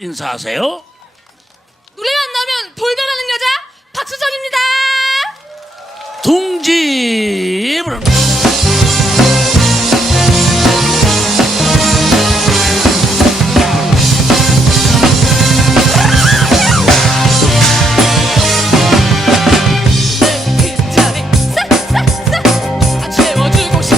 인사하세요. 노래만 나오면 돌변하는 여자 박수정입니다. 둥지.